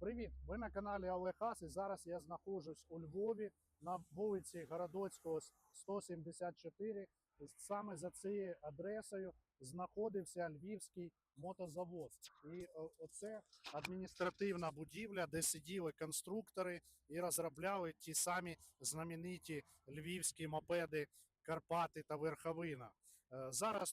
Привіт! Ви на каналі Олег Хас і зараз я знаходжусь у Львові на вулиці Городоцького 174. І Саме за цією адресою знаходився Львівський мотозавод. І оце адміністративна будівля, де сиділи конструктори і розробляли ті самі знамениті львівські мопеди Карпати та Верховина. Е, Зараз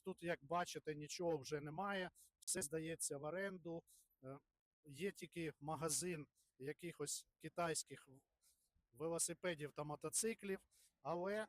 тут, як бачите, нічого вже немає. Все здається в оренду. Є тільки магазин якихось китайських велосипедів та мотоциклів, але е,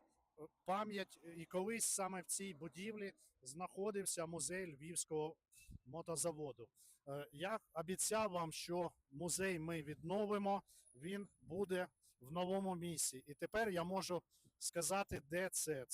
пам'ять е, і колись саме в цій будівлі знаходився музей Львівського мотозаводу. Е, Я обіцяв вам, що музей ми відновимо, він буде в новому місці. І тепер я можу сказати, де це.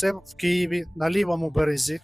Це в Києві на лівому березі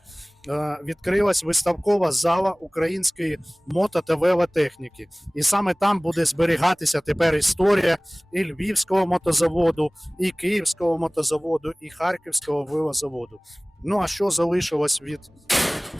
е, відкрилась виставкова зала української мото та велотехніки. І саме там буде зберігатися тепер історія і Львівського мотозаводу, і Київського мотозаводу, і Харківського велозаводу. Ну а що залишилось від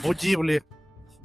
будівлі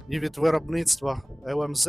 і від виробництва ЛМЗ,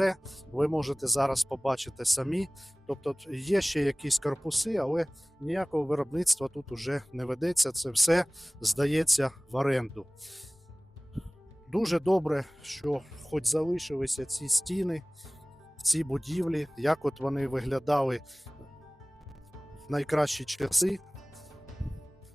ви можете зараз побачити самі. Тобто є ще якісь корпуси, але ніякого виробництва тут уже не ведеться. Це все здається в оренду. Дуже добре, що хоч залишилися ці стіни, ці будівлі, як от вони виглядали в найкращі часи,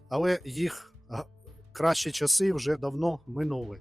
але їх кращі часи вже давно минули.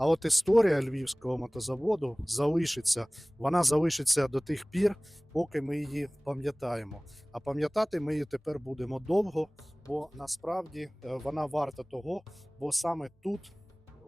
А от історія львівського мотозаводу залишиться. Вона залишиться до тих пір, поки ми її пам'ятаємо. А пам'ятати ми її тепер будемо довго, бо насправді е, вона варта того, бо саме тут,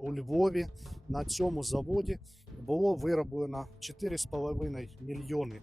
у Львові, на цьому заводі, було вироблено 4,5 мільйони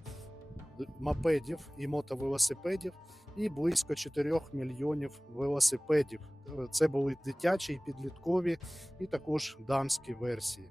мопедів і мотовелосипедів, і близько 4 мільйонів велосипедів. Е, Це були дитячі, і підліткові, і також дамські версії.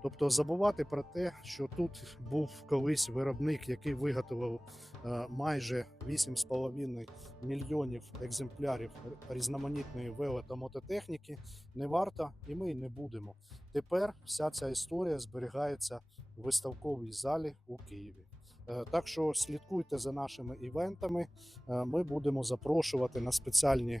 Тобто забувати про те, що тут був колись виробник, який виготовив е, майже 8,5 мільйонів екземплярів різноманітної вело та мототехніки, не варто, і ми й не будемо. Тепер вся ця історія зберігається в виставковій залі у Києві. Е, Так що слідкуйте за нашими івентами. Е, Ми будемо запрошувати на спеціальні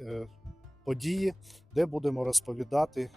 е, події, де будемо розповідати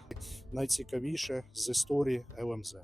найцікавіше з історії ЛМЗ.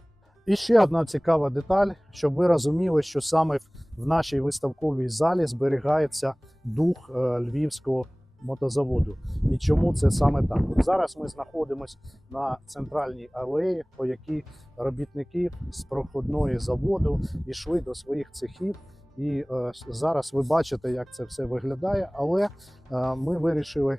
І ще одна цікава деталь, щоб ви розуміли, що саме в нашій виставковій залі зберігається дух львівського мотозаводу. І чому це саме так? От зараз ми знаходимося на центральній алеї, по якій робітники з проходної заводу йшли до своїх цехів. І е, зараз ви бачите, як це все виглядає. Але е, ми вирішили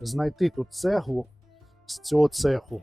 знайти тут цеглу з цього цеху.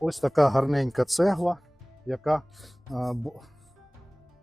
Ось така гарненька цегла, яка е,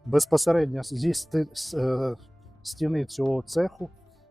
безпосередньо зі з, е, стіни цього цеху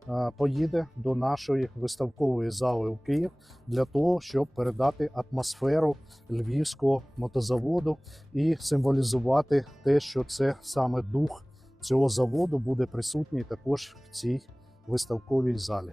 е, поїде до нашої виставкової зали у Київ для того, щоб передати атмосферу львівського мотозаводу і символізувати те, що це саме дух цього заводу буде присутній також в цій виставковій залі.